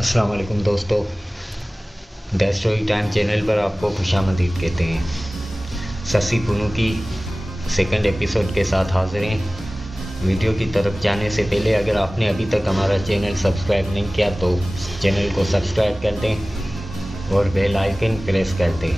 अस्सलाम वालेकुम दोस्तों। द स्टोरी टाइम चैनल पर आपको खुशामदीद कहते हैं। ससी पुनू की सेकंड एपिसोड के साथ हाजिर हैं। वीडियो की तरफ़ जाने से पहले अगर आपने अभी तक हमारा चैनल सब्सक्राइब नहीं किया तो चैनल को सब्सक्राइब कर दें और बेल आइकन प्रेस कर दें।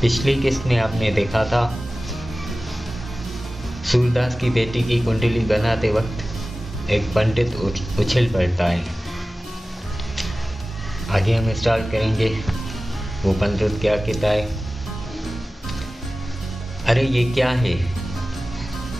पिछली किस्त में आपने देखा था, सूरदास की बेटी की कुंडली बनाते वक्त एक पंडित उछल पड़ता है। आगे हम स्टार्ट करेंगे। वो पंडित क्या कहता है अरे, ये क्या है?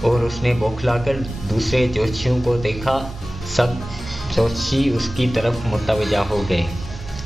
और उसने बौखलाकर दूसरे जोशियों को देखा। सब जोशी उसकी तरफ़ मुतवजा हो गए।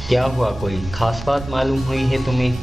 क्या हुआ कोई? खास बात मालूम हुई है तुम्हें?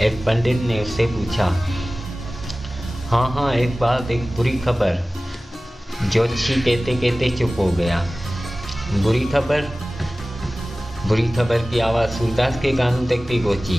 एक पंडित ने उससे पूछा। हाँ हाँ एक बात, एक बुरी खबर। ज्योतिषी कहते कहते चुप हो गया। बुरी खबर? बुरी खबर की आवाज़ सूरदास के कानों तक भी पहुँची।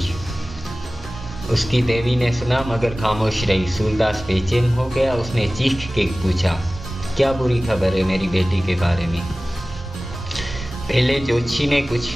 उसकी देवी ने सुना, मगर खामोश रही। सूरदास बेचैन हो गया। उसने चीख के पूछा, क्या बुरी खबर है मेरी बेटी के बारे में? पहले जोशी ने कुछ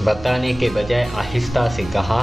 बताने के बजाय आहिस्ता से कहा,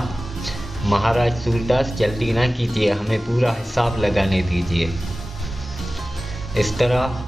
महाराज सूरदास, जल्दी ना कीजिए। हमें पूरा हिसाब लगाने दीजिए। इस तरह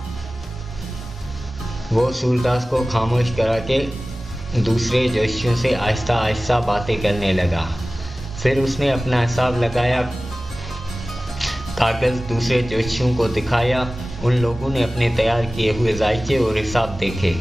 वो सूरदास को खामोश करा के दूसरे जोशियों से आहिस्ता आहिस्ता बातें करने लगा। फिर उसने अपना हिसाब लगाया, कागज़ दूसरे जोशियों को दिखाया। उन लोगों ने अपने तैयार किए हुए जायचे और हिसाब देखे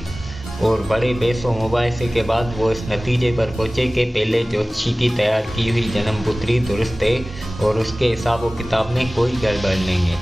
और बड़े बेसों मुबासे के बाद वो इस नतीजे पर पहुँचे कि पहले ज्योतिषी की तैयार की हुई जन्म पुत्री दुरुस्त है और उसके हिसाब व किताब में कोई गड़बड़ नहीं है।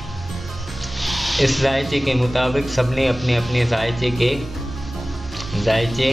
इस जायचे के मुताबिक सबने अपने अपने जायचे के जायचे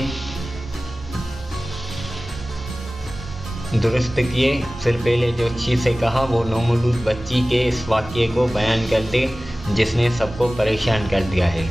दुरुस्त किए। फिर पहले ज्योतिषी से कहा, वो नौमूलूद बच्ची के इस वाक्य को बयान कर दे जिसने सबको परेशान कर दिया है।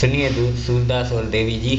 सुनिए सूरदास और देवी जी,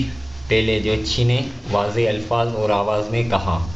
पहले जोशी ने वाज अल्फाज और आवाज़ में कहा।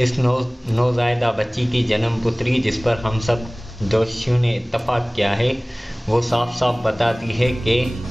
इस नौ, नौजायदा बच्ची की जन्म पुत्री, जिस पर हम सब जोशियों ने इतफाक़ किया है, वो साफ़ साफ़ बताती है कि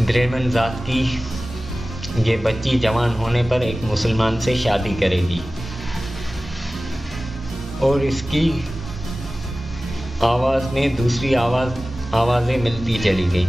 ब्रेमन ज़ात की ये बच्ची जवान होने पर एक मुसलमान से शादी करेगी। और इसकी आवाज़ में दूसरी आवाज़, आवाज़ें मिलती चली गई।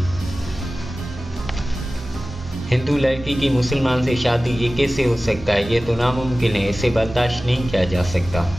हिंदू लड़की की मुसलमान से शादी ये कैसे हो सकता है? ये तो नामुमकिन है, इसे बर्दाश्त नहीं किया जा सकता।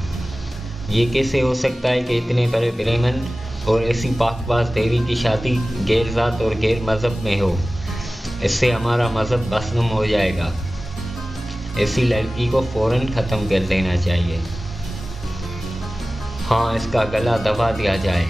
ये कैसे हो सकता है कि इतने बड़े ब्रेमन और ऐसी पाकबाज देवी की शादी गैर ज़ात और गैर मज़हब में हो? इससे हमारा मज़हब बसनम हो जाएगा। ऐसी लड़की को फ़ौर ख़त्म कर देना चाहिए। हाँ इसका गला दबा दिया जाए।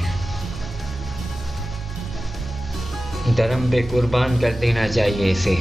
धर्म पे कुर्बान कर देना चाहिए इसे।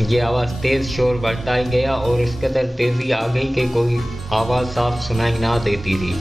ये आवाज़ तेज़ शोर बढ़ता ही गया और इस कदर तेज़ी आ गई कि कोई आवाज़ साफ़ सुनाई ना देती थी।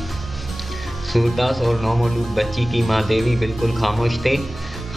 सूरदास और नौमलूद बच्ची की माँ देवी बिल्कुल खामोश थे।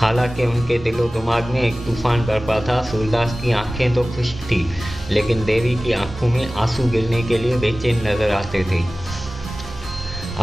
हालाँकि उनके दिलो दिमाग में एक तूफ़ान बरपा था, सूरदास की आँखें तो खुश थी, लेकिन देवी की आँखों में आँसू गिरने के लिए बेचैन नज़र आते थे।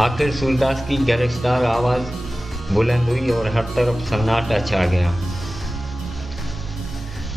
आखिर सूरदास की गरजदार आवाज़ बुलंद हुई और हर तरफ़ सन्नाटा छा गया।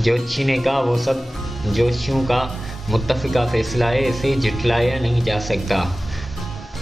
जोशी ने कहा, वो सब जोशियों का मुतफिका फैसला है इसे झुटलाया नहीं जा सकता।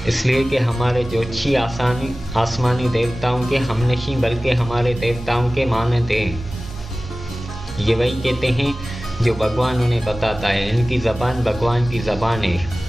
इसलिए कि हमारे जोशी आसानी, आसमानी देवताओं के, हम नहीं, बल्कि हमारे देवताओं के मानते हैं ये वही कहते हैं जो भगवान उन्हें बताता है। इनकी ज़बान भगवान की ज़बान है।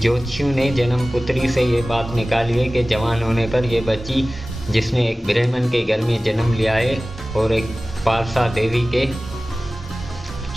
ज्योतिषियों ने जन्म पुत्री से ये बात निकाली है कि जवान होने पर यह बच्ची, जिसने एक ब्राह्मण के घर में जन्म लिया है और एक पारसा देवी के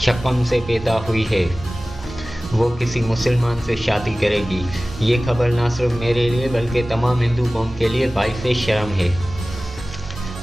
शपम से पैदा हुई है। वो किसी मुसलमान से शादी करेगी। ये खबर ना सिर्फ़ मेरे लिए, बल्कि तमाम हिंदू कौम के लिए से शर्म है।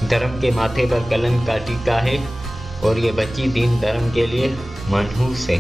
धर्म के माथे पर कलंक का टीका है, और ये बच्ची दीन धर्म के लिए मनहूस है।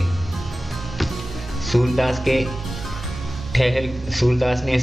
सूरदास के ठहर, सूरदास ने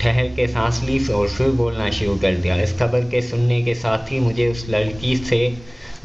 ठहर के सांस ली और फिर बोलना शुरू कर दिया। इस खबर के सुनने के साथ ही मुझे उस लड़की से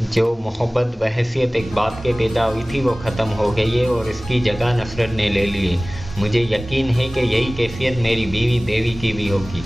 जो मोहब्बत बहसीत एक बात के पैदा हुई थी, वो ख़त्म हो गई है और इसकी जगह नफरत ने ले ली है। मुझे यकीन है कि यही कैफियत मेरी बीवी देवी की भी होगी।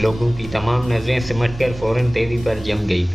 लोगों की तमाम नज़रें सिमट कर फ़ौर देवी पर जम गई।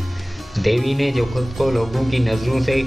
देवी ने जो खुद को लोगों की नज़रों से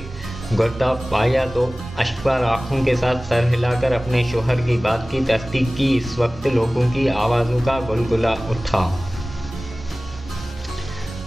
गुरता पाया तो अशपर आँखों के साथ सर हिलाकर अपने शोहर की बात की तस्दीक की। इस वक्त लोगों की आवाज़ों का गुलगुला उठा।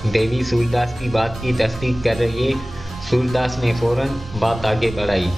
देवी सूरदास की बात की तस्दीक कर रही है। सूरदास ने फ़ौरन बात आगे बढ़ाई।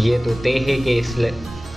ये तो तय है कि इस ल...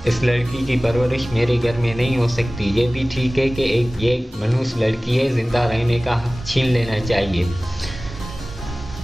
इस लड़की की परवरिश मेरे घर में नहीं हो सकती। ये भी ठीक है कि एक, ये मनुष्य लड़की है, ज़िंदा रहने का हक छीन लेना चाहिए।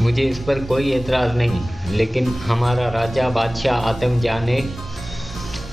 मुझे इस पर कोई एतराज़ नहीं, लेकिन हमारा राजा बादशाह आतम जाने,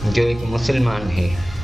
जो एक मुसलमान है।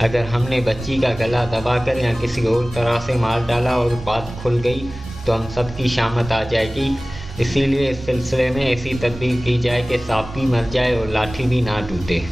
अगर हमने बच्ची का गला दबाकर या किसी और तरह से मार डाला और बात खुल गई तो हम सब की शामत आ जाएगी। इसीलिए इस सिलसिले में ऐसी तदबीर की जाए कि सांप भी मर जाए और लाठी भी ना टूटे।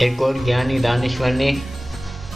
एक और ज्ञानी दानश्वर ने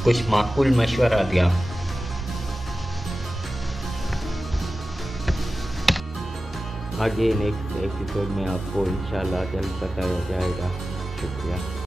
कुछ माकूल मशवरा दिया। आगे नेक्स्ट एपिसोड में आपको इंशाल्लाह जल्द बताया जाएगा। शुक्रिया।